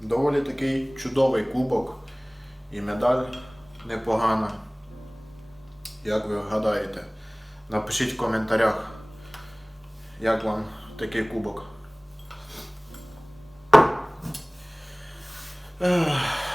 Доволі такий чудовий кубок і медаль непогана. Як ви гадаєте? Напишіть в коментарях, як вам такий кубок.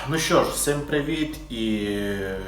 Ну що ж, всім привіт! І е,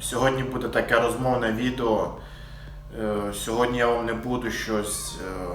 сьогодні буде таке розмовне відео. Е, Сьогодні я вам не буду щось е,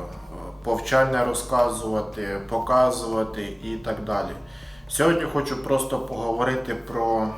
повчальне розказувати, показувати і так далі. Сьогодні хочу просто поговорити про,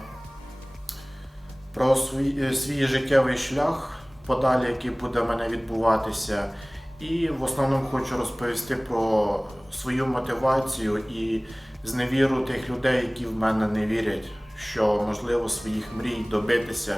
про свій, е, свій життєвий шлях, подалі, який буде в мене відбуватися. І в основному хочу розповісти про свою мотивацію і зневіру тих людей, які в мене не вірять, що можливо своїх мрій добитися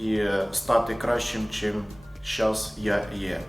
і е, стати кращим, чим зараз я є.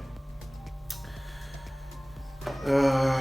Е,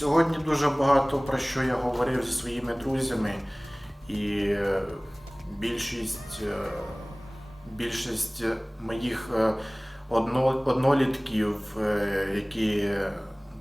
Сьогодні дуже багато про що я говорив зі своїми друзями, і е, більшість, е, більшість моїх е, однолітків, які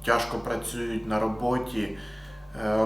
тяжко працюють на роботі,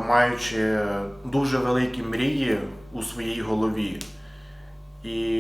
маючи дуже великі мрії у своїй голові, і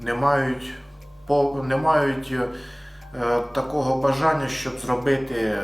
не мають, не мають такого бажання, щоб зробити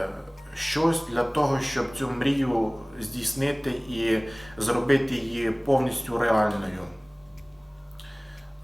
щось для того, щоб цю мрію здійснити і зробити її повністю реальною.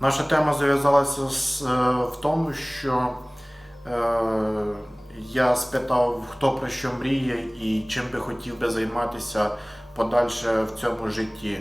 Наша тема зав'язалася з, е, в тому, що е, я спитав, хто про що мріє і чим би хотів би займатися подальше в цьому житті.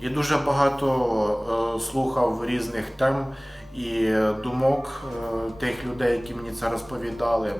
І дуже багато е, слухав різних тем і думок е, тих людей, які мені це розповідали.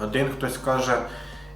Один хтось каже,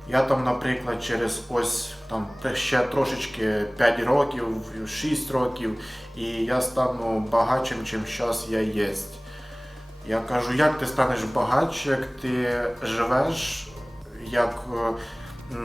я там, наприклад, через ось там ще трошечки 5 років, 6 років, і я стану багатшим, чим зараз я є. Я кажу, як ти станеш багатшим, як ти живеш, як е,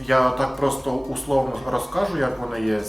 я так просто условно розкажу, як воно є.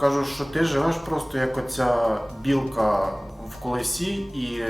Кажу, що ти живеш просто як оця білка в колесі, і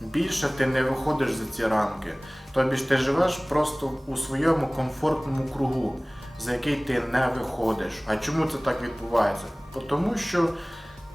більше ти не виходиш за ці рамки. Тобі ж ти живеш просто у своєму комфортному кругу, за який ти не виходиш. А чому це так відбувається? Тому що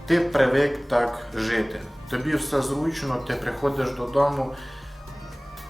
ти привик так жити. Тобі все зручно, ти приходиш додому,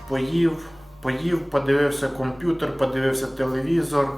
поїв, поїв, подивився комп'ютер, подивився телевізор,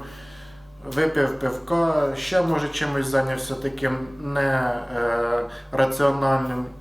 випив пивка, ще може чимось зайнявся таким не е.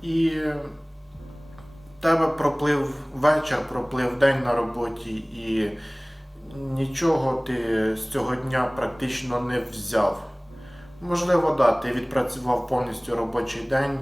І тебе проплив вечір, проплив день на роботі, і нічого ти з цього дня практично не взяв. Можливо, да, ти відпрацював повністю робочий день,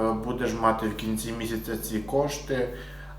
е, будеш мати в кінці місяця ці кошти,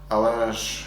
але ж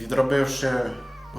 відробивши,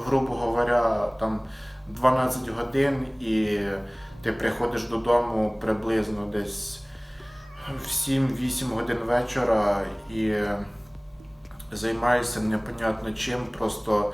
грубо говоря, там 12 годин і ти приходиш додому приблизно десь в 7-8 годин вечора і займаєшся непонятно чим, просто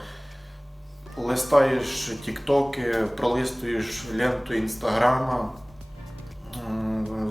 листаєш тіктоки, пролистуєш ленту інстаграма,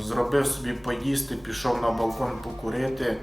зробив собі поїсти, пішов на балкон покурити,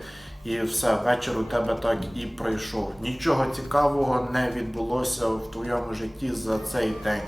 і все, вечір у тебе так і пройшов. Нічого цікавого не відбулося в твоєму житті за цей день.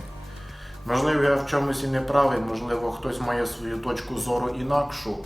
Можливо, я в чомусь і не правий, можливо, хтось має свою точку зору інакшу,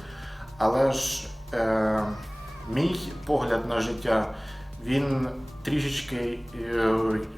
але ж е, мій погляд на життя він трішечки, е,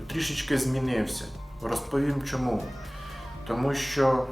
трішечки змінився. Розповім чому. Тому що,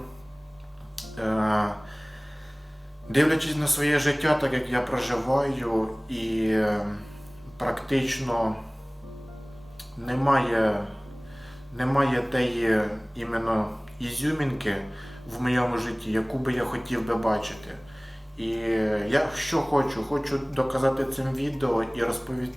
е, дивлячись на своє життя, так як я проживаю, і е, практично немає, немає тієї іменно ізюмінки в моєму житті, яку би я хотів би бачити. І я що хочу, хочу доказати цим відео і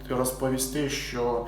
розповісти, що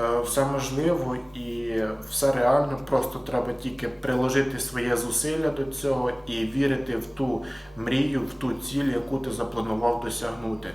е, все можливо і все реально, просто треба тільки приложити своє зусилля до цього і вірити в ту мрію, в ту ціль, яку ти запланував досягнути.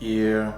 І е,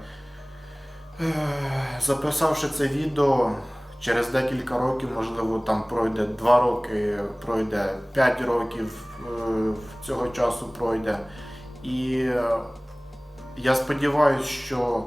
записавши це відео, через декілька років, можливо, там пройде 2 роки, пройде 5 років е, цього часу пройде. І е, я сподіваюся, що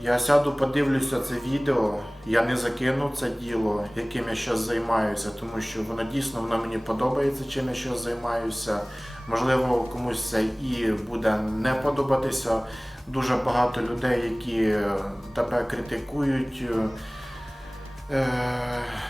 Я сяду, подивлюся це відео, я не закину це діло, яким я зараз займаюся, тому що воно дійсно воно мені подобається, чим я зараз займаюся. Можливо, комусь це і буде не подобатися. Дуже багато людей, які е, тебе критикують,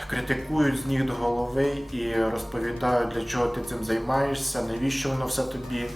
критикують з ніг до голови і розповідають, для чого ти цим займаєшся, навіщо воно все тобі.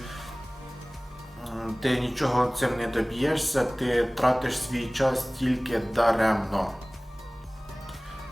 Ти нічого цим не доб'єшся, ти тратиш свій час тільки даремно.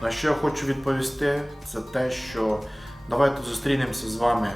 На що я хочу відповісти, це те, що давайте зустрінемося з вами.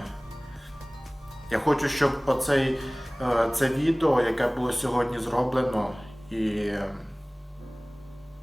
Я хочу, щоб оцей, е, це відео, яке було сьогодні зроблено, і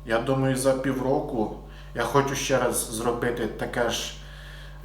я думаю, за півроку я хочу ще раз зробити таке ж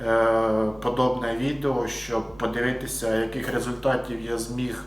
е, подобне відео, щоб подивитися, яких результатів я зміг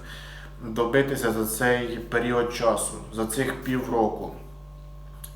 добитися за цей період часу, за цих півроку.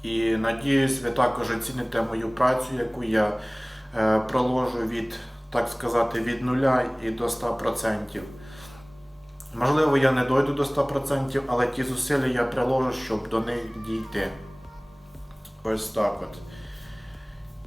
І надіюсь, ви також оціните мою працю, яку я е, проложу від, так сказати, від нуля і до 100%. Можливо, я не дойду до 100%, але ті зусилля я приложу, щоб до них дійти. Ось так от.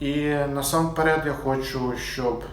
І насамперед я хочу, щоб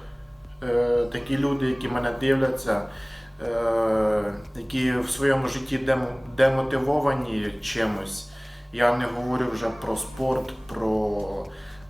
е, такі люди, які мене дивляться, е, які в своєму житті демотивовані чимось. Я не говорю вже про спорт, про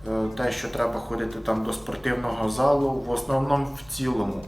е, те, що треба ходити там до спортивного залу. В основному в цілому.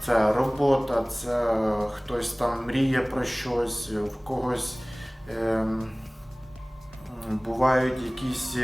Це робота, це хтось там мріє про щось, в когось ем, бувають якісь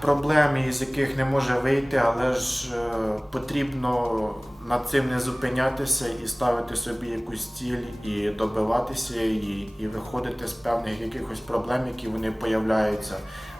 проблеми, із яких не може вийти, але ж е, потрібно над цим не зупинятися і ставити собі якусь ціль, і добиватися її, і виходити з певних якихось проблем, які вони появляються,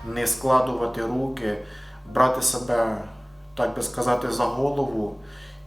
не складувати руки, брати себе, так би сказати, за голову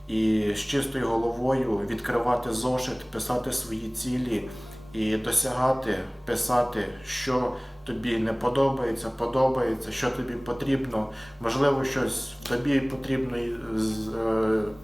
і з чистою головою відкривати зошит, писати свої цілі і досягати, писати, що тобі не подобається, подобається, що тобі потрібно. Можливо, щось тобі потрібно е,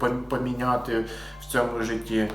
пом- поміняти в цьому житті.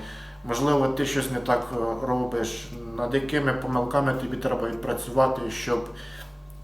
Можливо, ти щось не так е, робиш, над якими помилками тобі треба відпрацювати, щоб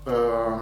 е,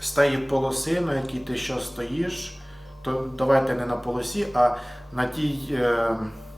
з тієї полоси, на якій ти зараз стоїш, то давайте не на полосі, а на тій е,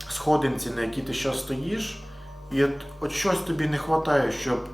сходинці, на якій ти зараз стоїш, і от, от щось тобі не вистачає, щоб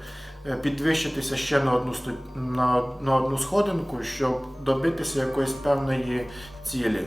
підвищитися ще на одну, на, на одну сходинку, щоб добитися якоїсь певної цілі.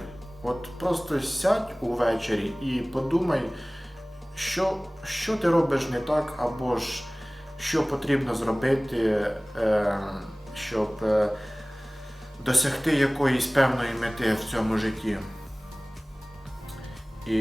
От просто сядь увечері і подумай, що, що ти робиш не так, або ж що потрібно зробити, е, щоб е, досягти якоїсь певної мети в цьому житті. І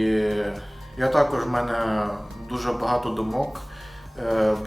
я також в мене дуже багато думок е,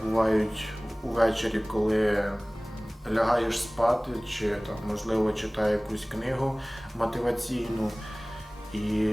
бувають увечері, коли лягаєш спати, чи там, можливо, читаю якусь книгу мотиваційну. І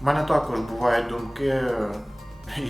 в мене також бувають думки,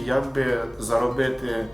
як би заробити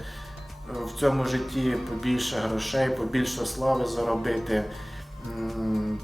в цьому житті побільше грошей, побільше слави заробити,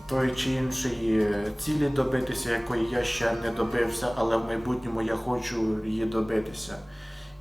той чи іншої цілі добитися, якої я ще не добився, але в майбутньому я хочу її добитися.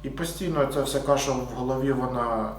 І постійно ця вся каша в голові вона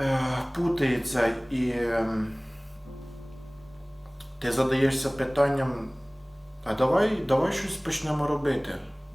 е, путається і ем, ти задаєшся питанням, а давай, давай щось почнемо робити.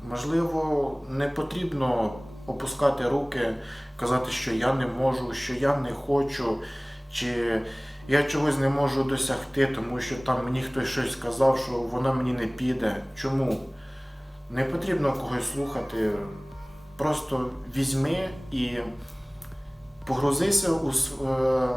Можливо, не потрібно опускати руки, казати, що я не можу, що я не хочу, чи я чогось не можу досягти, тому що там мені хтось щось сказав, що воно мені не піде. Чому? Не потрібно когось слухати. Просто візьми і погрузися у, е,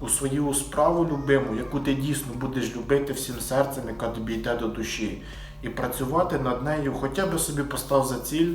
у свою справу любиму, яку ти дійсно будеш любити всім серцем, яка тобі йде до душі. І працювати над нею, хоча б собі постав за ціль,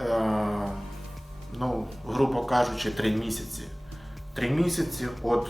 е, ну, грубо кажучи, три місяці. Три місяці від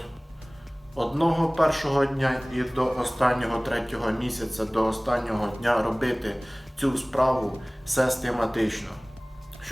одного першого дня і до останнього третього місяця, до останнього дня робити цю справу систематично.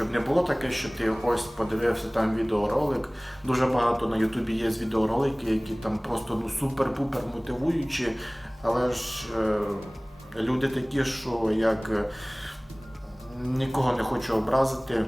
Щоб не було таке, що ти ось подивився там відеоролик. Дуже багато на Ютубі є відеоролики, які там просто ну супер-пупер мотивуючі, але ж е, люди такі, що як е, нікого не хочу образити,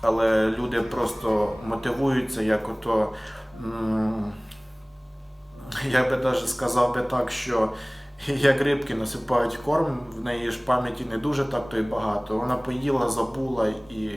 але люди просто мотивуються, як ото. м, Я би навіть сказав би так, що як рибки насипають корм, в неї ж пам'яті не дуже так то й багато. Вона поїла, забула і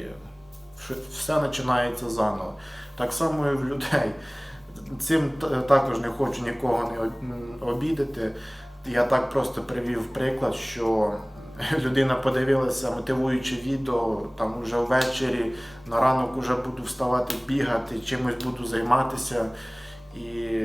все починається заново. Так само і в людей. Цим також не хочу нікого не обідати. Я так просто привів приклад, що людина подивилася мотивуюче відео, там уже ввечері, на ранок вже буду вставати, бігати, чимось буду займатися і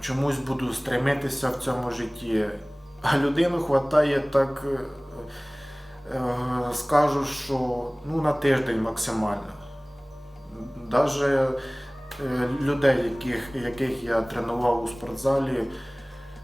чомусь буду стремитися в цьому житті. А людину хватає так, е, е, скажу, що ну, на тиждень максимально. Е, людей, яких, яких я тренував у спортзалі,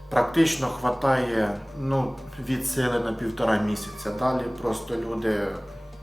практично хватає ну, від сили на півтора місяця. Далі просто люди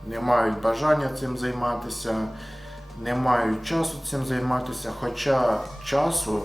не мають бажання цим займатися, не мають часу цим займатися, хоча часу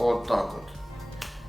отак от.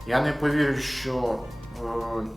Я не повірю, що е,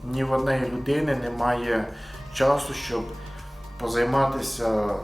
ні в однієї людини немає часу, щоб позайматися,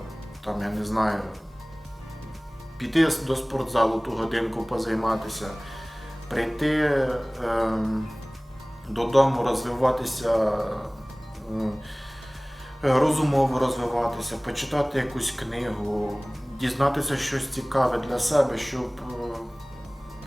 там, я не знаю, піти до спортзалу ту годинку позайматися, прийти ем, додому, розвиватися, ем, розумово розвиватися, почитати якусь книгу, дізнатися щось цікаве для себе, щоб, е,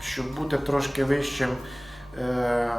щоб бути трошки вищим. е,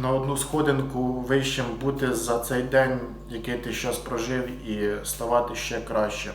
На одну сходинку вищим бути за цей день, який ти зараз прожив, і ставати ще кращим.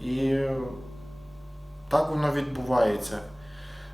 І так воно відбувається.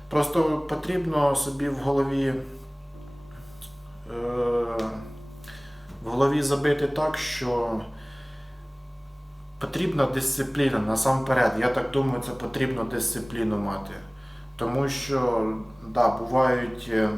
Просто потрібно собі в голові е, в голові забити так, що потрібна дисципліна насамперед. Я так думаю, це потрібно дисципліну мати. Тому що, да, бувають е,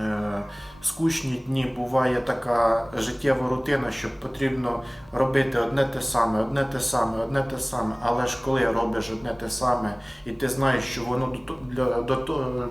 е, скучні дні, буває така життєва рутина, що потрібно робити одне те саме, одне те саме, одне те саме. Але ж коли робиш одне те саме, і ти знаєш, що воно до, для, до того.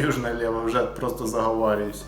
Южна ліва вже просто заговарююсь.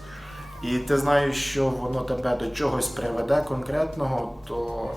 І ти знаєш, що воно тебе до чогось приведе конкретного, то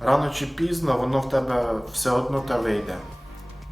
рано чи пізно воно в тебе все одно те вийде.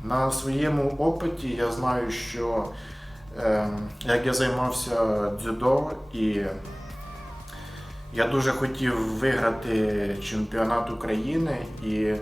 На своєму опиті я знаю, що е, як я займався дзюдо, і я дуже хотів виграти чемпіонат України, і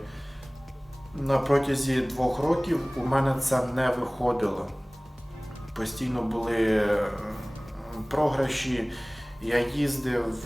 на протязі двох років у мене це не виходило. Постійно були е, програші. Я їздив,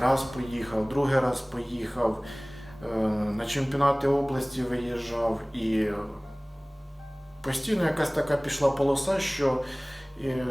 раз поїхав, другий раз поїхав, е, на чемпіонати області виїжджав і постійно якась така пішла полоса, що е,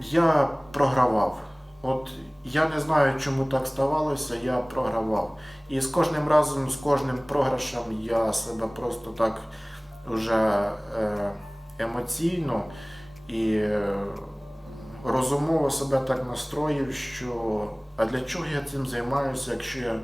я програвав. От я не знаю, чому так ставалося, я програвав. І з кожним разом, з кожним програшем я себе просто так вже е, емоційно і е, розумово себе так настроїв, що а для чого я цим займаюся, якщо я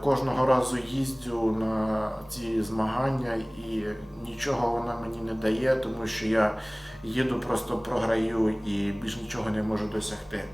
кожного разу їздю на ці змагання і нічого вона мені не дає, тому що я їду, просто програю і більш нічого не можу досягти.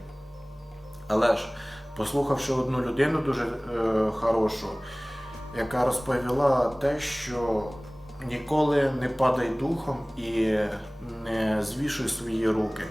Але ж, послухавши одну людину дуже е, хорошу, яка розповіла те, що ніколи не падай духом і не звішуй свої руки.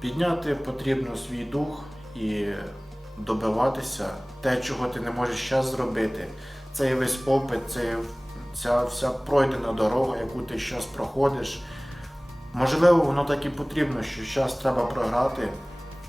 Підняти потрібно свій дух і добиватися те, чого ти не можеш зараз зробити. Цей весь опит, це ця вся пройдена дорога, яку ти зараз проходиш. Можливо, воно так і потрібно, що зараз треба програти,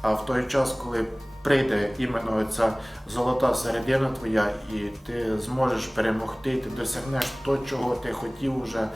а в той час, коли прийде іменно ця золота середина твоя, і ти зможеш перемогти, ти досягнеш того, чого ти хотів вже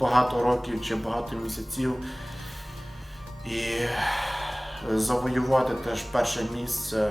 багато років чи багато місяців. І завоювати теж перше місце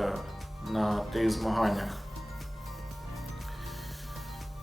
на тих змаганнях.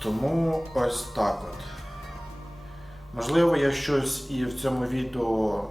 Тому ось так от. Можливо, я щось і в цьому відео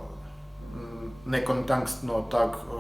м, не контекстно так е,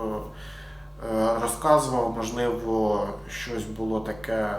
е, розказував, можливо, щось було таке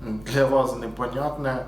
для вас непонятне.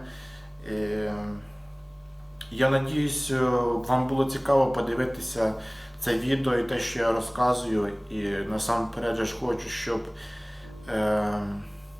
Я надіюсь, е, вам було цікаво подивитися це відео і те, що я розказую. І насамперед же ж хочу, щоб е,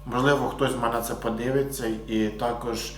можливо, хтось в мене це подивиться і також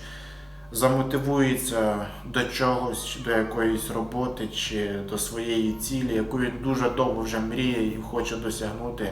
замотивується до чогось, до якоїсь роботи чи до своєї цілі, яку він дуже довго вже мріє і хоче досягнути.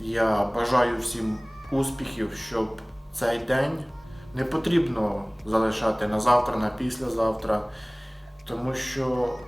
Я бажаю всім успіхів, щоб цей день не потрібно залишати на завтра, на післязавтра, тому що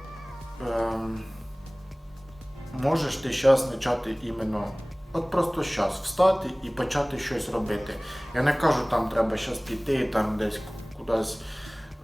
можеш ти зараз почати іменно, от просто зараз встати і почати щось робити. Я не кажу, там треба зараз піти, там десь кудись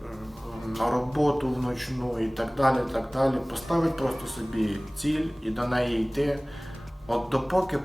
ем, на роботу вночну і так далі. так далі. Поставить просто собі ціль і до неї йти. От допоки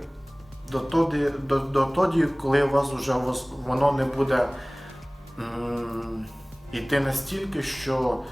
до тоді, до, до тоді, коли у вас вже воно не буде м, йти настільки, що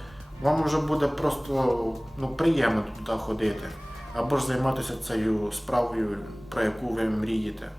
вам вже буде просто ну, приємно туди ходити. Або ж займатися цією справою, про яку ви мрієте.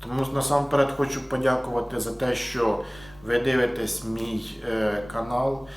Тому насамперед хочу подякувати за те, що ви дивитесь мій е, канал.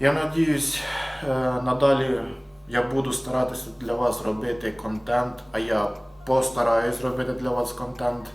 Я надіюсь, е, надалі я буду старатися для вас робити контент, а я постараюсь робити для вас контент.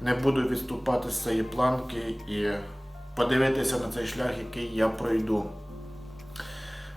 Не буду відступати з цієї планки і подивитися на цей шлях, який я пройду.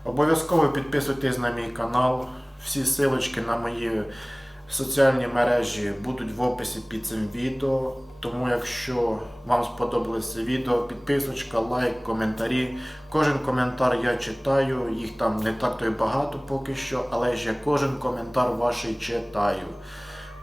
Обов'язково підписуйтесь на мій канал. Всі силочки на мої соціальні мережі будуть в описі під цим відео. Тому, якщо вам сподобалось це відео, підписочка, лайк, коментарі. Кожен коментар я читаю, їх там не так то й багато поки що, але ж я кожен коментар ваш читаю.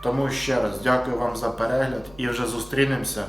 Тому ще раз дякую вам за перегляд і вже зустрінемося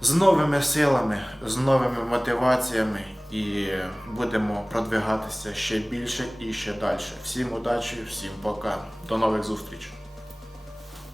з новими силами, з новими мотиваціями і будемо продвигатися ще більше і ще далі. Всім удачі, всім пока. До нових зустрічей.